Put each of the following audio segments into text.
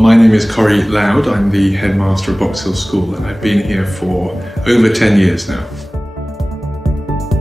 My name is Cory Lowde. I'm the headmaster of Box Hill School and I've been here for over 10 years now.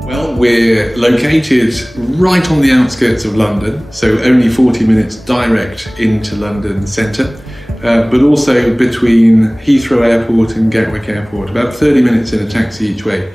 Well, we're located right on the outskirts of London, so only 40 minutes direct into London centre, uh, but also between Heathrow Airport and Gatwick Airport, about 30 minutes in a taxi each way.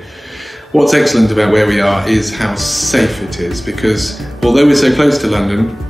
What's excellent about where we are is how safe it is because although we're so close to London,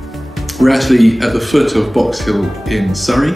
we're actually at the foot of Box Hill in Surrey.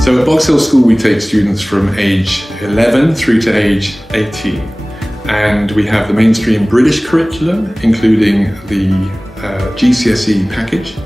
So at Box Hill School we take students from age 11 through to age 18 and we have the mainstream British curriculum including the uh, GCSE package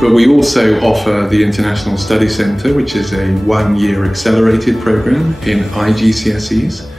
but we also offer the International Study Centre, which is a one-year accelerated programme in IGCSEs.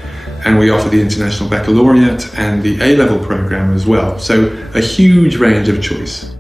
And we offer the International Baccalaureate and the A-level programme as well. So a huge range of choice.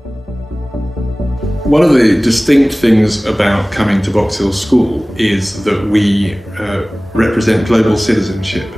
One of the distinct things about coming to Box Hill School is that we uh, represent global citizenship.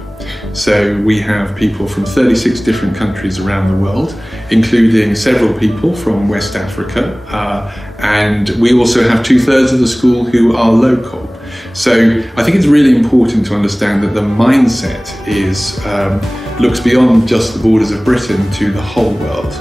So we have people from 36 different countries around the world, including several people from West Africa. Uh, and we also have two thirds of the school who are local. So I think it's really important to understand that the mindset is um, looks beyond just the borders of Britain to the whole world.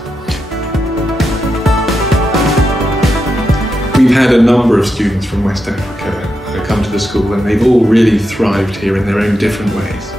We've had a number of students from West Africa come to the school and they've all really thrived here in their own different ways.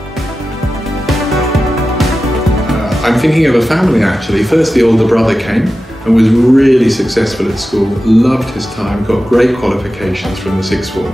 I'm thinking of a family actually. First, the older brother came and was really successful at school, loved his time, got great qualifications from the sixth form.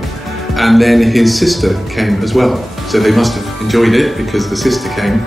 And then his sister came as well. So they must have enjoyed it because the sister came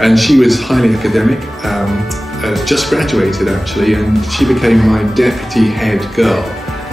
and she was highly academic, um, uh, just graduated actually, and she became my deputy head girl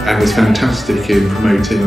and was fantastic in promoting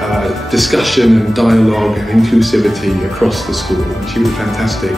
uh, discussion and dialogue and inclusivity across the school. And she was a fantastic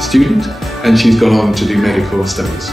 student and she's gone on to do medical studies.